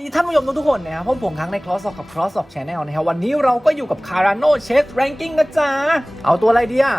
ดีท่านผู้ชมทุกๆคนนะครับผมผมครั้งใน Cross กับ Cross Channel นะครับวันนี้เราก็อยู่กับ Carano Chess Ranking นะจ๊ะ เอาตัวอะไรดีอะ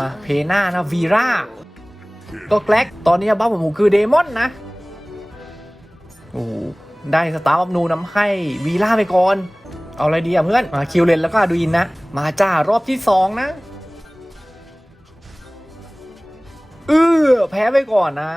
มาเพน่านะวีราก็แกล็กตอนนี้บ้าผมคือเดมอนนะโอ้โหได้สตาร์บับนูนำให้วีล่าไปก่อน เอาอะไรดีอะเพื่อน มาคิวเลนแล้วก็ดูอินนะ มาจ้ารอบที่2นะเออแพ้ไปก่อนนะ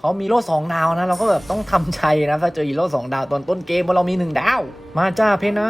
เขามีโล่สองดาวนะ เราก็แบบต้องทำใจนะถ้าเจอฮีโร่สองดาวตอนต้นเกมเพราเรามีหนึ่งดาว มาจ้าเพนา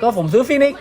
ก็ผมซื้อฟินิก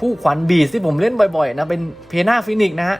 คู่ขวัญบีสที่ผมเล่นบ่อยๆนะ เป็นเพนาฟินิกนะฮะ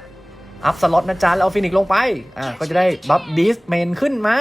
อัพสล็อตนะจ๊ะแล้วเอาฟินิกลงไป อ่าก็จะได้บัฟบีสเมนขึ้นมา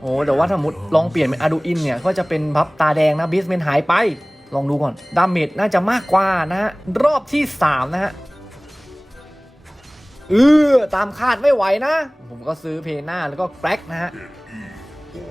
โอ้แต่ว่าถ้าสมมติลองเปลี่ยนเป็นอาดูอินเนี่ย ก็จะเป็นบัฟตาแดงนะบีสเมนหายไป ลองดูก่อน ดาเมจน่าจะมากกว่านะฮะ รอบที่ 3 นะฮะ เออตามคาดไม่ไหวนะ ผมก็ซื้อเพน่าแล้วก็แกร็กนะฮะ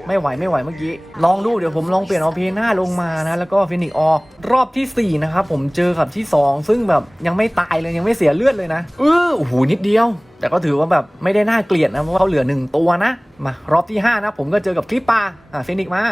ไม่ไหวไม่ไหวเมื่อกี้ ลองดูเดี๋ยวผมลองเปลี่ยนเอาเพน่าลงมานะ แล้วก็ฟินิกซ์ออกรอบทีสี่ 4 นะครับ ผมเจอกับที่ 2 ซึ่งแบบยังไม่ตายเลยยังไม่เสียเลือดเลยนะเออโอ้โหนิดเดียว แต่ก็ถือว่าแบบไม่ได้น่าเกลียดนะ เพราะว่าเขาเหลือ 1 ตัวนะ มารอบที่ 5 นะ ผมก็เจอกับคลิปปลาอะฟินิกซ์มา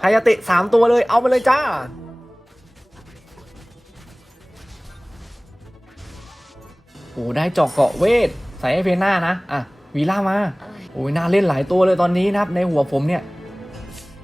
ไฮยาเตะ3ตัวเลยเอาไปเลยจ้า โอ้ได้เจาะเกาะเวทใส่ให้เพน่านะอะวีล่ามาโอ้ยน่าเล่นหลายตัวเลยตอนนี้นะครับในหัวผมเนี่ย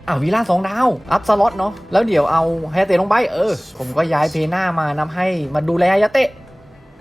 อะวีล่าสองดาว อัพสล็อตเนาะแล้วเดี๋ยวเอาไฮยาเตะลงไปเออ ผมก็ย้ายเพน่ามานำให้มาดูแลไฮยาเตะ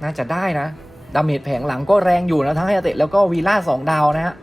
น่าจะได้นะดาเมจแผงหลังก็แรงอยู่นะทั้งไฮยาเตะแล้วก็วีล่าสองดาวนะฮะ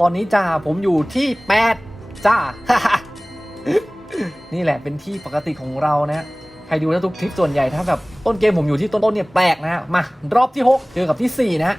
ตอนนี้จ้าผมอยู่ที่8จ้านี่แหละเป็นที่ปกติของเรานะ ใครดูแล้วทุกทริปส่วนใหญ่ถ้าแบบต้นเกมผมอยู่ที่ต้นๆเนี่ยแปลกนะฮะมารอบที่ 6 เจอกับที่ 4 นะฮะ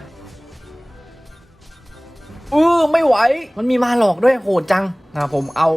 เออไม่ไหว มันมีมาหลอกด้วยโหดจังนะผมเอา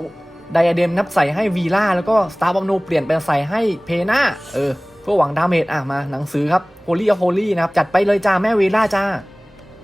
ไดอะเดมนับใส่ให้วีล่าแล้วก็สตาร์บัมโนเปลี่ยนเป็นใส่ให้เพน่าเออ เพื่อหวังดาเมจอะมาหนังสือครับโฮลี่ออฟโฮลี่นะครับ จัดไปเลยจ้า แม่วีล่าจ้า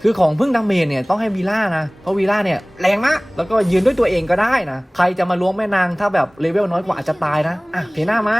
คือของพึ่งดาเมจเนี่ย ต้องให้วีล่านะ เพราะวีล่าเนี่ยแรงมากแล้วก็ยืนด้วยตัวเองก็ได้นะ ใครจะมาล้วงแม่นางถ้าแบบเลเวลน้อยกว่าอาจจะตายนะ อะเพน่ามา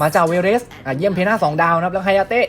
มาจากเวเรสอะเยี่ยมเพน่าสองดาวนะครับ แล้วไฮยาเตะ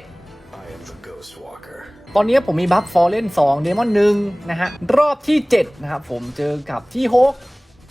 I am the Ghost Walker. ตอนนี้ผมมีบัฟฟอร์เล่น2เดมอนหนึ่งนะฮะ รอบที่ 7 นะครับ ผมเจอกับที่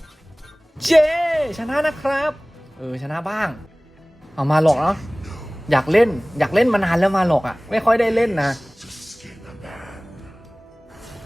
6เจ ชนะนะครับ เออ ชนะบ้าง เอามาหลอกเนาะอยากเล่นอยากเล่นมานานแล้วมาหลอกอะ่ะ ไม่ค่อยได้เล่นนะ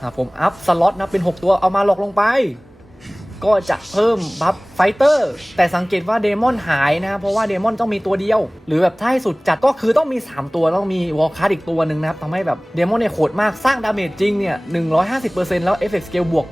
อะผมอัพสล็อตนะเป็น 6 ตัวเอามาหลอกลงไป ก็จะเพิ่มบัฟไฟเตอร์แต่สังเกตว่าเดมอนหายนะเพราะว่าเดมอนต้องมีตัวเดียว หรือแบบถ้าให้สุดจัดก็คือต้องมี 3 ตัวต้องมีวอลคัสอีกตัวหนึ่งนะครับทำให้แบบเดมอนเนี่ยโหดมากสร้างดาเมจจริงเนี่ย150%แล้วเอฟเฟกต์สเกลบวก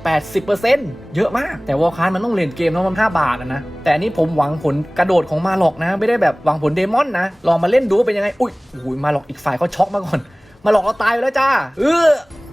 80%เยอะมาก แต่วอลคัสมันต้องเล่นเกมแล้วมัน5บาทนะแต่นนี้ผมหวังผลกระโดดของมาหลอกนะไม่ได้แบบหวังผลเดมอนนะลองมาเล่นดูว่าเป็นยังไงอุ้ยอุ้ยมาหลอกอีกฝ่ายเขาช็อกมาก่อน มาหลอกเราตายไปแล้วจ้าเออ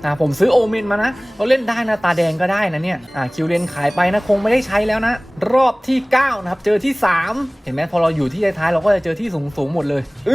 อ่าผมซื้อโอเมนมานะเขาเล่นได้นะตาแดงก็ได้นะเนี่ยอ่าคิวเลนขายไปนะคงไม่ได้ใช้แล้วนะ รอบที่ 9 นะครับ เจอที่ 3 เห็นไหมพอเราอยู่ที่ท้ายๆเราก็จะเจอที่สูงสูงหมดเลยเอ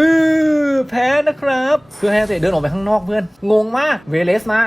อแพ้นะครับเพื่อให้เตะเดินออกไปข้างนอกเพื่อน งงมากเวเลสมา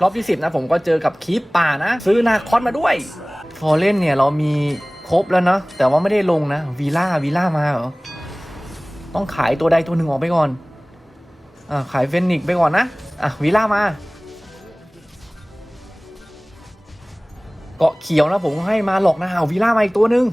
รอบที่ 10 นะผมก็เจอกับคีปป่านะ ซื้อนาคอนมาด้วยฟอร์เรนเนี่ยเรามีครบแล้วเนาะแต่ว่าไม่ได้ลงนะวีล่าวีล่ามาเหรอต้องขายตัวใดตัวหนึ่งออกไปก่อนอ่าขายเฟนิกซ์ไปก่อนนะ อะวีล่ามา เกาะเขียวนะผมให้มาหลอกนะเอาวีล่ามาอีกตัวหนึ่ง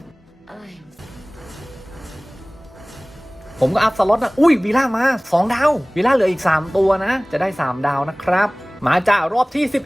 ผมก็อัพสล็อตนะ อุ้ยวีล่ามาสองดาววีล่าเหลืออีก 3 ตัวนะ จะได้ 3 ดาวนะครับ มาจ้ารอบที่ 11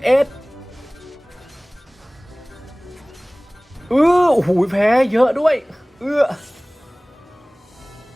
เออโอ้โหแพ้เยอะด้วย เออ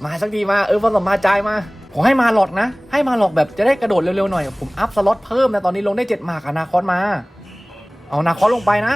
มาสักทีมา เออวันสมมาจ่ายมา ขอให้มาหลอดนะ ให้มาหลอกแบบจะได้กระโดดเร็วๆหน่อยผมอัพสล็อตเพิ่มนะตอนนี้ลงได้7หมากอนาคอนมา เอานาคอนลงไปนะ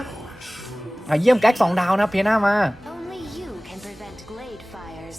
อะเยี่ยมแก๊กสองดาวนะเพน่ามา Only you can prevent glade fires.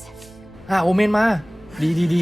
อะโอเมนมา ดีดีดี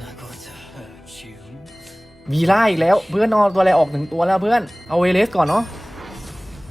not going to hurt you. วีล่าอีกแล้วเพื่อนเอาตัวอะไรออกหนึ่งตัวแล้วเพื่อนเอาเวเลสก่อนเนาะ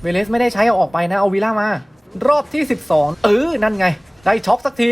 เวเลสไม่ได้ใช้เอาออกไปนะเอาวีล่ามา รอบที่ 12 เออนั่นไง ได้ช็อกสักที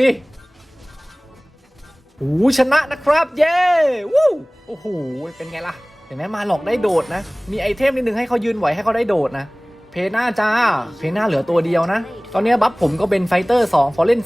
โอ้ชนะนะครับ เย้วู้โอ้โหเป็นไงล่ะเห็นไหมมาหลอกได้โดดนะ มีไอเทมนิดนึงให้เขายืนไหวให้เขาได้โดดนะ เพน่าจ้า เพน่าเหลือตัวเดียวนะ ตอนนี้บัฟผมก็เป็นไฟเตอร์2ฟอร์เรน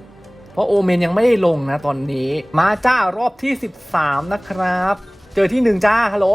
3เพราะโอเมนยังไม่ได้ลงนะตอนนี้ มาจ้ารอบที่ 13 นะครับ เจอที่ 1 จ้า ฮัลโหล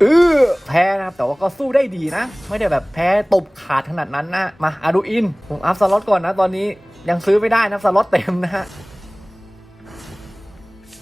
เออแพ้นะครับแต่ว่าก็สู้ได้ดีนะ ไม่ได้แบบแพ้ตบขาดขนาดนั้นนะ มาอาดูอิน ผมอัพสล็อตก่อนนะตอนนี้ ยังซื้อไม่ได้นะสล็อตเต็มนะฮะ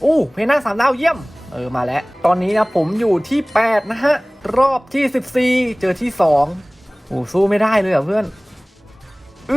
อู้เพน่าสามดาวเยี่ยม เออ มาแล้ว ตอนนี้นะผมอยู่ที่ 8 นะฮะ รอบที่ 14 เจอที่ 2 โอ้สู้ไม่ได้เลยอะเพื่อนเอ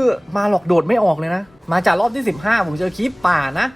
อมาหลอกโดดไม่ออกเลยนะ มาจากรอบที่ 15 ผมเจอคลิปป่านะ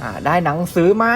อ่าได้หนังสือมา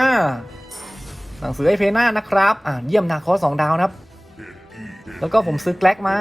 หนังสือไอเพน่านะครับ อ่าเยี่ยมนาคอสองดาวนะครับ แล้วก็ผมซื้อแกลกมา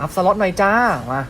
อัพสล็อตหน่อยจ้ามา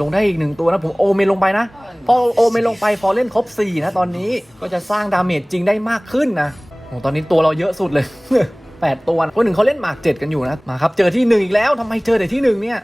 ลงได้อีกหนึ่งตัวนะผมโอเมนลงไปนะ พอโอเมนลงไปพอเล่นครบ 4 นะตอนนี้ก็จะสร้างดาเมจจริงได้มากขึ้นนะโอ้ตอนนี้ตัวเราเยอะสุดเลย 8 ตัวคนหนึ่งเขาเล่นหมากเจ็ดกันอยู่นะมาครับเจอที่หนึ่งอีกแล้วทำไมเจอแต่ที่หนึ่งเนี่ย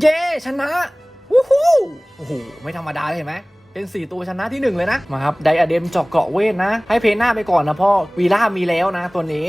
เย้ชนะวู้ฮู้โอ้โหไม่ธรรมดาเลยเห็นไหมเป็น 4 ตัวชนะที่ 1 เลยนะมาครับไดอะเดมเจาะเกาะเวทนะ ให้เพน่าไปก่อนนะพ่อวีล่ามีแล้วนะตัวนี้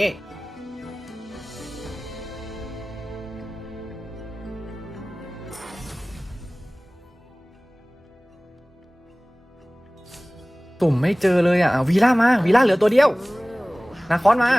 ุ่มไม่เจอเลยอะวีล่ามาวีล่าเหลือตัวเดียว นาคอนมา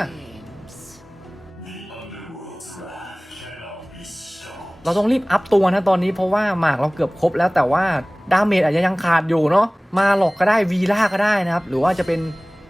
เราต้องรีบอัพตัวนะตอนนี้เพราะว่าหมากเราเกือบครบแล้วแต่ว่าดาเมจอาจจะยังขาดอยู่เนาะมาหลอกก็ได้วีล่าก็ได้นะครับ หรือว่าจะเป็น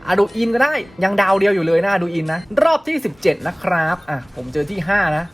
อาดูอินก็ได้ยังดาวเดียวอยู่เลยนะอาดูอินนะ รอบที่ 17 นะครับอะผมเจอที่ 5 นะ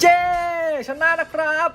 เย้ชนะนะครับ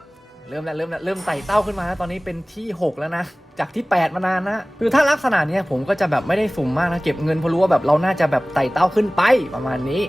เริ่มแล้วเริ่มแล้วเริ่มไต่เต้าขึ้นมาตอนนี้เป็นที่ 6 แล้วนะ จากที่ 8 มานานนะคือถ้าลักษณะเนี้ยผมก็จะแบบไม่ได้สุ่มมากนะเก็บเงินเพราะรู้ว่าแบบเราน่าจะแบบไต่เต้าขึ้นไปประมาณนี้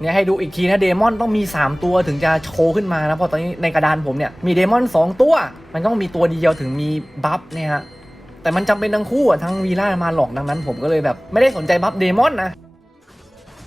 เนี่ยให้ดูอีกทีนะเดมอนต้องมี 3 ตัวถึงจะโชว์ขึ้นมานะเพราะตอนนี้ในกระดานผมเนี่ยมีเดมอน 2 ตัว มันต้องมีตัวเดียวถึงมีบัฟเนี่ยฮะแต่มันจำเป็นทั้งคู่อะทั้งวีล่ามาหลอกดังนั้น ผมก็เลยแบบไม่ได้สนใจบัฟเดมอนนะ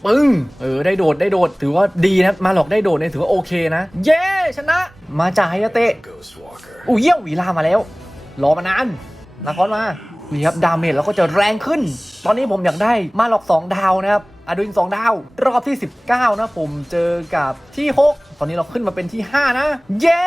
ปึ้งเออได้โดดได้โดดถือว่าดีนะมาหลอกได้โดดเนี่ยถือว่าโอเคนะ เย้ชนะ มาจากไฮยาเตะ Ghost Walker. อุ้ยเยี่ยววีลามาแล้ว รอมานาน นาคอนมานี่ครับดาเมจเราก็จะแรงขึ้น ตอนนี้ผมอยากได้มาหลอก 2 ดาวนะครับอดูอิน2ดาว รอบที่ 19 นะผมเจอกับที่ 6 ตอนนี้เราขึ้นมาเป็นที่ 5 นะ เย้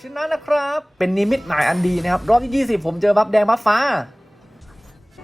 ชนะนะครับ เป็นนิมิตหมายอันดีนะครับ รอบที่ 20 ผมเจอบัฟแดงบัฟฟ้า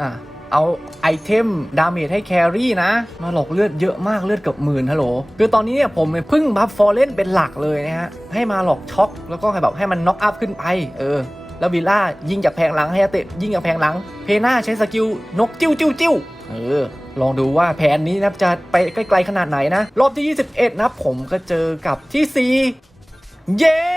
อะเอาไอเทมดาเมจให้แครี่นะ มาหลอกเลือดเยอะมากเลือดเกือบหมื่นฮัลโหล คือตอนนี้เนี่ยผมเพิ่งบัฟฟอร์เรนเป็นหลักเลยนะฮะ ให้มาหลอกช็อกแล้วก็ให้แบบให้มันน็อกอัพขึ้นไป เออ แล้ววิลล่ายิงจากแผงหลังให้อาเตะยิงจากแผงหลัง เพน่าใช้สกิลนกจิ้วจิ้วจิ้วเออลองดูว่าแผนนี้นับจะไปใกล้ๆขนาดไหนนะ รอบที่ 21 นะผมก็เจอกับที่ 4 เย้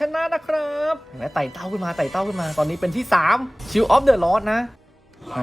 ชนะนะครับเห็นไหมไต่เต้าขึ้นมาไต่เต้าขึ้นมาตอนนี้เป็นที่ 3 ชิลออฟเดอะลอนะ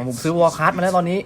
ผมซื้อวอลคัสมาแล้วตอนนี้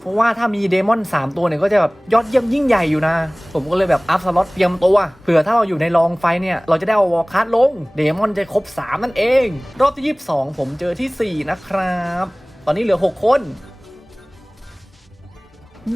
เพราะว่าถ้ามีเดมอน 3 ตัวเนี่ยก็จะแบบยอดเยี่ยมยิ่งใหญ่อยู่นะ ผมก็เลยแบบอัพสล็อตเตรียมตัวเผื่อถ้าเราอยู่ในลองไฟเนี่ย เราจะได้เอาวอลคัสลง เดมอนจะครบ 3 นั่นเอง รอบที่ 22 ผมเจอที่ 4 นะครับ ตอนนี้เหลือ 6 คน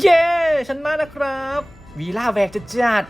เย้ชนะนะครับวีล่าแวกจะจัด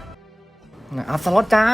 อัพสล็อตจ้า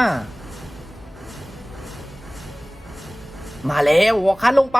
มาแล้ววอลคัสลงไป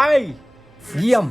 เยี่ยม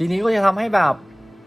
ทีนี้ก็จะทำให้แบบ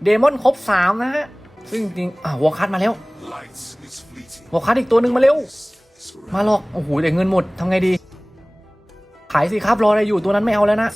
เดมอนครบ3นะฮะ ซึ่งจริงอะวอลคัสมาแล้ววอลคัสอีกตัวหนึ่งมาเร็ว มาหรอก โอ้โหเดี๋ยวเงินหมดทำไงดี ขายสิครับรออะไรอยู่ตัวนั้นไม่เอาแล้วนะ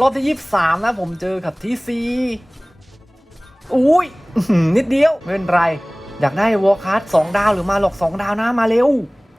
รอบที่23นะผมเจอกับที่4อุ้ยนิดเดียวไม่เป็นไร อยากได้วอลคัสสองดาวหรือมาหลอก2ดาวนะมาเร็ว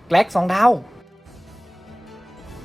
แกล็กสองดาว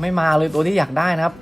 ไม่มาเลยตัวที่อยากได้นะครับ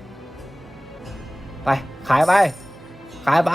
ไป ขายไป ขายไป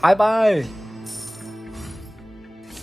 ขายไป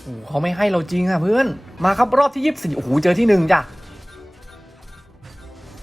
โอ้โหเขาไม่ให้เราจริงอะเพื่อน มาครับรอบที่24โอ้โหเจอที่หนึ่งจ้ะ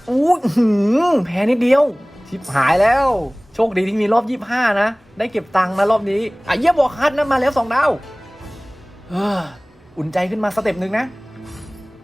อู้ยอื้อหือแพ้นิดเดียวชิบหายแล้ว โชคดีที่มีรอบ25นะ ได้เก็บตังค์นะรอบนี้อะเยี่ยมบอกคัดนะมาแล้ว2ดาวเอออุ่นใจขึ้นมาสเต็ปหนึ่งนะ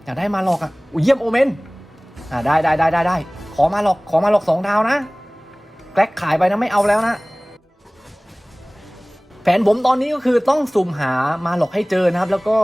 อยากได้มาหลอกอะอุ้ยเยี่ยมโอเมนอ่าได้ได้ได้ได้ได้ขอมาหลอกขอมาหลอก2ดาวนะ แกลกขายไปนะไม่เอาแล้วนะ แผนผมตอนนี้ก็คือต้องสุ่มหามาหลอกให้เจอนะครับ แล้วก็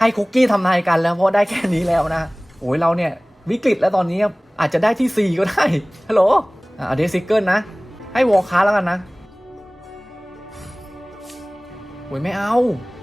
ให้คุกกี้ทำนายกันแล้วเพราะได้แค่นี้แล้วนะโอ้ยเราเนี่ยวิกฤตแล้วตอนนี้อาจจะได้ที่ 4 ก็ได้ฮัลโหลอ่าเดซิเกิลนะ ให้วอลคาแล้วกันนะโอ้ยไม่เอา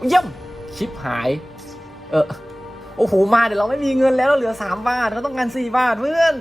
เยี่ยมชิปหาย เออโอ้โหมาเดี๋ยวเราไม่มีเงินแล้วเราเหลือ 3 บาทเราต้องการ 4 บาทเพื่อน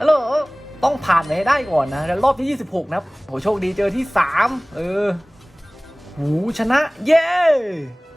ฮัลโหล ต้องผ่านไปให้ได้ก่อนนะแล้วรอบที่ 26 นะครับโอ้โหโชคดีเจอที่ 3 เออหูชนะ เย้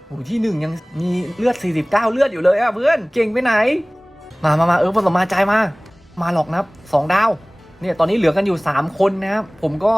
หูที่ 1 ยังมีเลือด 49 เลือดอยู่เลยอะเพื่อนเก่งไปไหน มามามาเออผสมมาใจมา มาหรอกนะครับสองดาวเนี่ยตอนนี้เหลือกันอยู่ 3 คนนะครับ ผมก็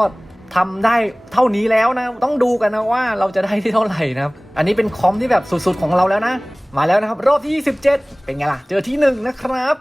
ทำได้เท่านี้แล้วนะ ต้องดูกันนะว่าเราจะได้ที่เท่าไหร่นะครับ อันนี้เป็นคอมที่แบบสุดๆของเราแล้วนะ มาแล้วนะครับ รอบที่ 27 เป็นไงล่ะ เจอที่ 1 นะครับ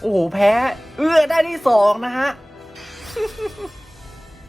โอ้โหแพ้ เอื้อได้ที่2นะฮะ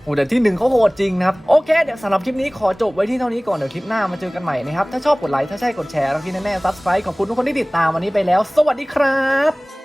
โอ้แต่ที่หนึ่งเขาโหดจริงนะครับ โอเค เดี๋ยวสำหรับคลิปนี้ขอจบไว้ที่เท่านี้ก่อน เดี๋ยวคลิปหน้ามาเจอกันใหม่นะครับ ถ้าชอบกดไลค์ ถ้าใช่กดแชร์ แล้วที่แน่ๆซับสไครต์ขอบคุณทุกคนที่ติดตามวันนี้ไปแล้ว สวัสดีครับ